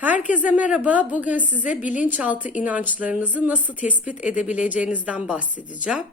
Herkese merhaba. Bugün size bilinçaltı inançlarınızı nasıl tespit edebileceğinizden bahsedeceğim.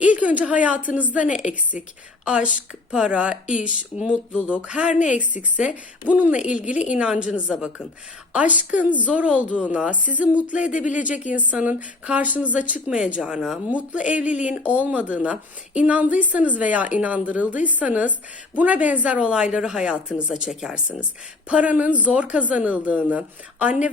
İlk önce hayatınızda ne eksik? Aşk, para, iş, mutluluk, her ne eksikse bununla ilgili inancınıza bakın. Aşkın zor olduğuna, sizi mutlu edebilecek insanın karşınıza çıkmayacağına, mutlu evliliğin olmadığına inandıysanız veya inandırıldıysanız buna benzer olayları hayatınıza çekersiniz. Paranın zor kazanıldığını, anne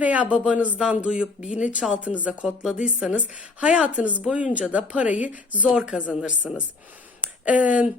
veya babanızdan duyup bilinçaltınıza kodladıysanız hayatınız boyunca da parayı zor kazanırsınız. Ee,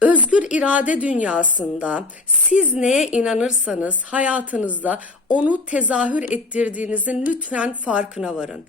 Özgür irade dünyasında siz neye inanırsanız hayatınızda onu tezahür ettirdiğinizin lütfen farkına varın.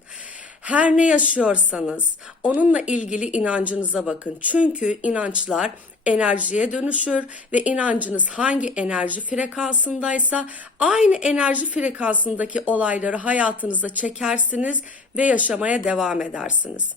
Her ne yaşıyorsanız onunla ilgili inancınıza bakın. Çünkü inançlar enerjiye dönüşür ve inancınız hangi enerji frekansındaysa aynı enerji frekansındaki olayları hayatınıza çekersiniz ve yaşamaya devam edersiniz.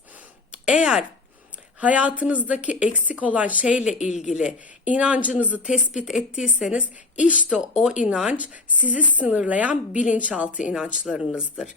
Eğer hayatınızdaki eksik olan şeyle ilgili inancınızı tespit ettiyseniz işte o inanç sizi sınırlayan bilinçaltı inançlarınızdır.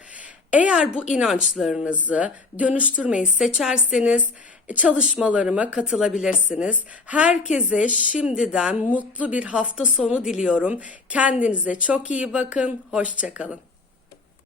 Eğer bu inançlarınızı dönüştürmeyi seçerseniz çalışmalarıma katılabilirsiniz. Herkese şimdiden mutlu bir hafta sonu diliyorum. Kendinize çok iyi bakın. Hoşçakalın.